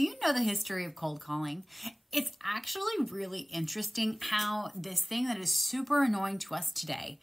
Do you know the history of cold calling? It's actually really interesting how this thing that is super annoying to us today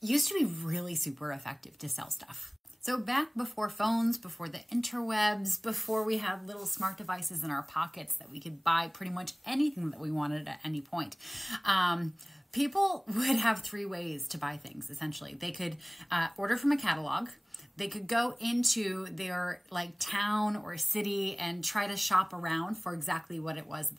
used to be really super effective to sell stuff. So, back before phones, before the interwebs, before we had little smart devices in our pockets that we could buy pretty much anything that we wanted at any point, um, people would have three ways to buy things essentially. They could uh, order from a catalog, they could go into their like town or city and try to shop around for exactly what it was that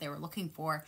they were looking for.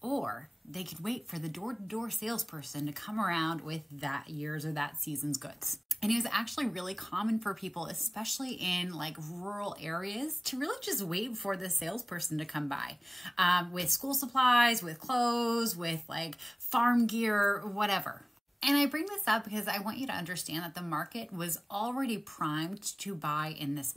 Or they could wait for the door-to-door salesperson to come around with that year's or that season's goods. And it was actually really common for people especially in like rural areas to really just wait for the salesperson to come by um, with school supplies with clothes with like farm gear whatever and I bring this up because I want you to understand that the market was already primed to buy in this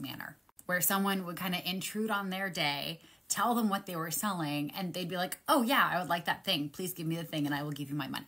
manner, where someone would kind of intrude on their day, tell them what they were selling, and they'd be like, oh, yeah, I would like that thing. Please give me the thing and I will give you my money.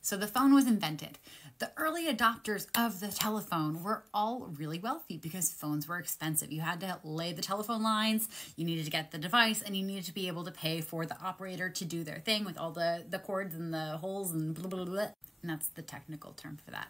So the phone was invented. The early adopters of the telephone were all really wealthy because phones were expensive. You had to lay the telephone lines, you needed to get the device, and you needed to be able to pay for the operator to do their thing with all the, the cords and the holes and blah, blah, blah. And that's the technical term for that.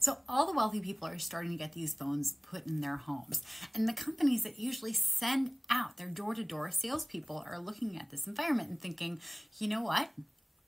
So all the wealthy people are starting to get these phones put in their homes. And the companies that usually send out their door-to-door salespeople are looking at this environment and thinking, you know what?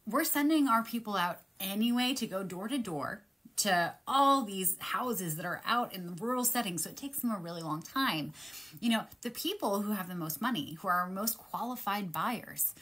We're sending our people out anyway to go door to door to all these houses that are out in the rural settings. So it takes them a really long time. You know, the people who have the most money, who are our most qualified buyers,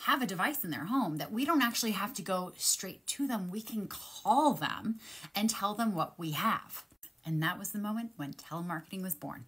have a device in their home that we don't actually have to go straight to them. We can call them and tell them what we have. And that was the moment when telemarketing was born.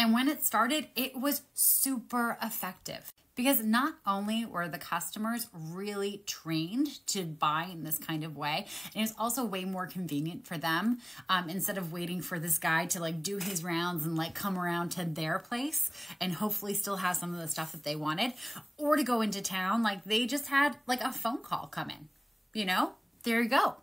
And when it started, it was super effective because not only were the customers really trained to buy in this kind of way, and it's also way more convenient for them um, instead of waiting for this guy to like do his rounds and like come around to their place and hopefully still have some of the stuff that they wanted, or to go into town. Like they just had like a phone call come in, you know? There you go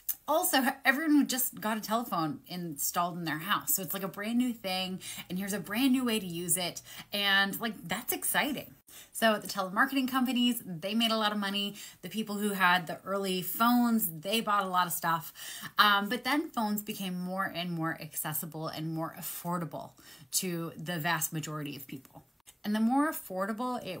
also everyone just got a telephone installed in their house. So it's like a brand new thing and here's a brand new way to use it. And like that's exciting. So the telemarketing companies they made a lot of money. The people who had the early phones they bought a lot of stuff. Um, but then phones became more and more accessible and more affordable to the vast majority of people. And the more affordable it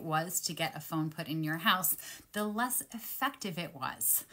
was to get a phone put in your house, the less effective it was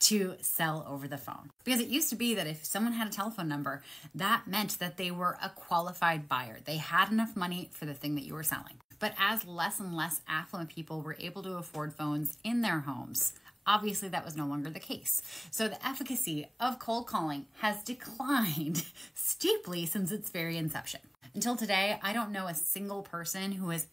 to sell over the phone. Because it used to be that if someone had a telephone number, that meant that they were a qualified buyer. They had enough money for the thing that you were selling. But as less and less affluent people were able to afford phones in their homes, obviously that was no longer the case. So the efficacy of cold calling has declined steeply since its very inception. Until today, I don't know a single person who has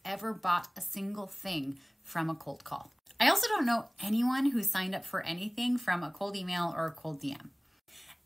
ever bought a single thing from a cold call. I also don't know anyone who signed up for anything from a cold email or a cold DM.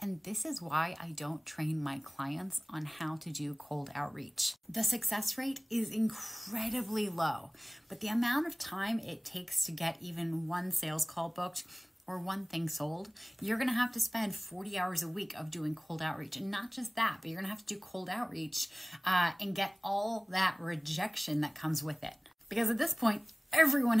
And this is why I don't train my clients on how to do cold outreach. The success rate is incredibly low, but the amount of time it takes to get even one sales call booked or one thing sold, you're gonna have to spend 40 hours a week of doing cold outreach. And not just that, but you're gonna have to do cold outreach uh, and get all that rejection that comes with it. Because at this point, everyone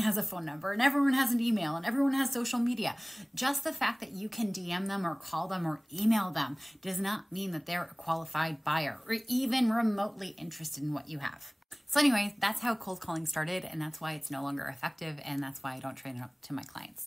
has a phone number and everyone has an email and everyone has social media. Just the fact that you can DM them or call them or email them does not mean that they're a qualified buyer or even remotely interested in what you have. So, anyway, that's how cold calling started, and that's why it's no longer effective, and that's why I don't train it up to my clients.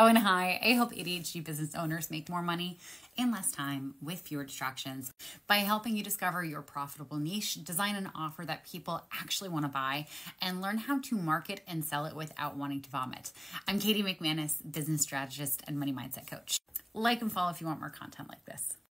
Oh, and hi, I help ADHD business owners make more money in less time with fewer distractions by helping you discover your profitable niche, design an offer that people actually want to buy, and learn how to market and sell it without wanting to vomit. I'm Katie McManus, business strategist and money mindset coach. Like and follow if you want more content like this.